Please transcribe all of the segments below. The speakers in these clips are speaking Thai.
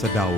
สะเดา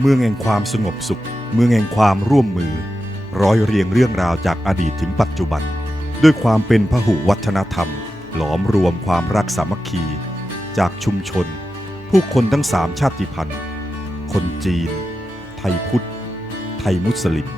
เมืองแห่งความสงบสุข เมืองแห่งความร่วมมือ ร้อยเรียงเรื่องราวจากอดีตถึงปัจจุบัน ด้วยความเป็นพหุวัฒนธรรม หลอมรวมความรักสามัคคี จากชุมชน ผู้คนทั้งสามชาติพันธุ์ คนจีน ไทยพุทธ ไทยมุสลิม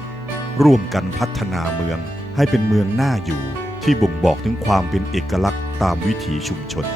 ร่วมกันพัฒนาเมืองให้เป็นเมืองน่าอยู่ที่บ่งบอกถึงความเป็นเอกลักษณ์ตามวิถีชุมชน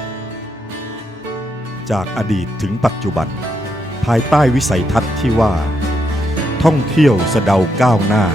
จากอดีตถึงปัจจุบัน ภายใต้วิสัยทัศน์ที่ว่า ท่องเที่ยวสะเดาก้าวหน้า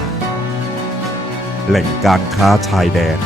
แหล่งการค้าชายแดน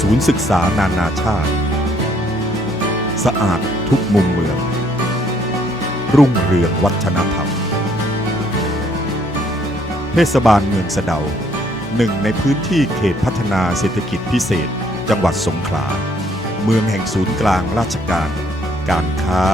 ศูนย์ศึกษานานาชาติ สะอาดทุกมุมเมือง รุ่งเรืองวัฒนธรรม เทศบาลเมืองสะเดาหนึ่งในพื้นที่เขตพัฒนาเศรษฐกิจพิเศษ จังหวัดสงขลา เมืองแห่งศูนย์กลางราชการ การค้า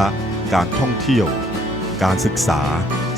การท่องเที่ยว การศึกษา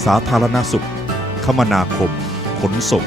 สาธารณสุข คมนาคม ขนส่ง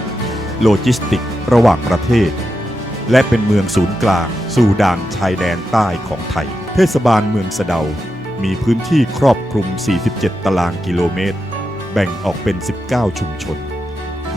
โลจิสติก ระหว่างประเทศ และเป็นเมืองศูนย์กลางสู่ด่านชายแดนใต้ของไทย เทศบาลเมืองสะเดา มีพื้นที่ครอบคลุม 47 ตารางกิโลเมตร แบ่งออกเป็น 19 ชุมชน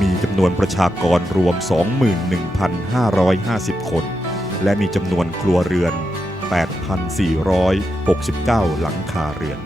มีจำนวนประชากรรวม 21,550 คน และมีจำนวนครัวเรือน8,469 หลังคาเรือน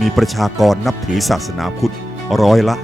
มีประชากรนับถือศาสนาพุทธร้อยละ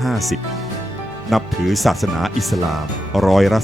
50 นับถือศาสนาอิสลามร้อยละ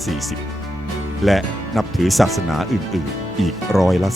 40 และนับถือศาสนาอื่น ๆ อีกร้อยละ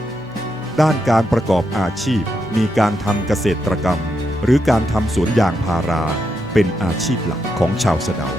10 ด้านการประกอบอาชีพมีการทำเกษตรกรรม หรือการทำสวนยางพาราเป็นอาชีพหลักของชาวสะเดา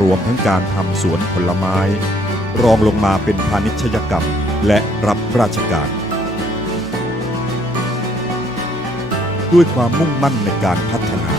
รวมทั้งการทำสวนผลไม้ รองลงมาเป็นพาณิชยกรรมและรับราชการ ด้วยความมุ่งมั่นในการพัฒนา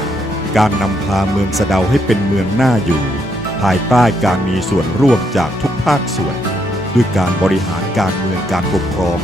การนำพาเมืองสะเดาให้เป็นเมืองน่าอยู่ ภายใต้การมีส่วนร่วมจากทุกภาคส่วน ด้วยการบริหารการเมืองการปกครอง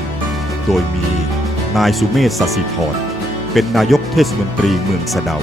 โดยมีนายสุเมธสสิธรเป็นนายกเทศมนตรีเมืองสะเดา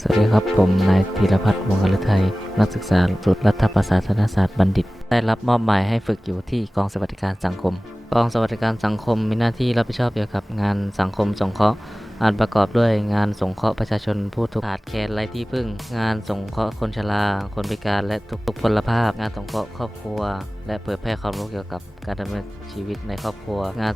สวัสดีครับ ผมนายธีรพัฒน์วงศ์ฤทัยนักศึกษาสุดรัฐประศาสนศาสตร์บัณฑิต ได้รับมอบหมายให้ฝึกอยู่ที่กองสวัสดิการสังคม กองสวัสดิการสังคมมีหน้าที่รับผิดชอบเกี่ยวกับงานสังคมสงเคราะห์อาจประกอบด้วยงานสงเคราะห์ประชาชนผู้ทุกข์ขาดแคลนไร้ที่พึ่ง งานสงเคราะห์คนชรา คนพิการและทุกทุกพลภาพ งานสงเคราะห์ครอบครัว และเผยแพร่ความรู้เกี่ยวกับการดำเนินชีวิตในครอบครัว งาน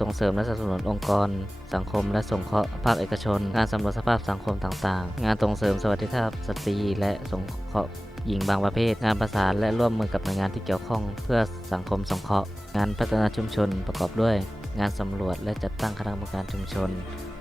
ส่งเสริมและสนับสนุนองค์กร สังคม และสงเคราะห์ภาคเอกชน งานสำรวจสภาพสังคมต่างๆ งานส่งเสริมสวัสดิภาพสตรีและสงเคราะห์หญิงบางประเภท งานประสานและร่วมมือกับหน่วยงานที่เกี่ยวข้องเพื่อสังคมสงเคราะห์ งานพัฒนาชุมชนประกอบด้วย งานสำรวจและจัดตั้งคณะกรรมการชุมชน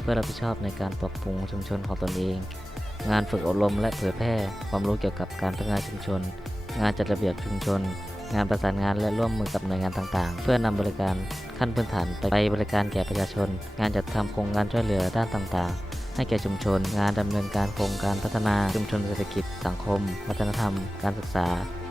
เพื่อรับผิดชอบในการปรับปรุงชุมชนของตนเอง งานฝึกอบรมและเผยแพร่ความรู้เกี่ยวกับการพัฒนาชุมชน งานจัดระเบียบชุมชน งานประสานงานและร่วมมือกับหน่วยงานต่างๆ เพื่อนำบริการขั้นพื้นฐานไปบริการแก่ประชาชน งานจัดทำโครงการช่วยเหลือด้านต่างๆให้แก่ชุมชน งานดำเนินการโครงการพัฒนาชุมชนเศรษฐกิจ สังคม วัฒนธรรม การศึกษา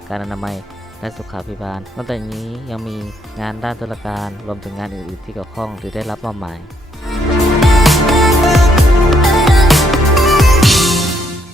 การอนามัย และสุขาภิบาล นอกจากนี้ยังมีงานด้านธุรการรวมถึงงานอื่นๆที่เกี่ยวข้องหรือได้รับมอบหมาย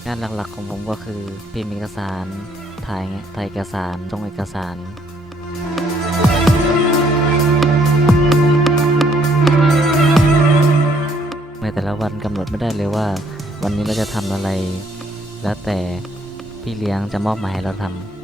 งานหลักๆของผมก็คือพิมพ์เอกสาร ถ่ายถ่ายเอกสารส่งเอกสาร ในแต่ละวันกำหนดไม่ได้เลยว่า วันนี้เราจะทำอะไร แล้วแต่พี่เลี้ยงจะมอบหมายให้เราทำ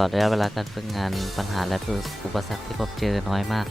ลอดระยะเวลาการฝึกงานปัญหาและอุปสรรคที่พบเจอน้อยมาก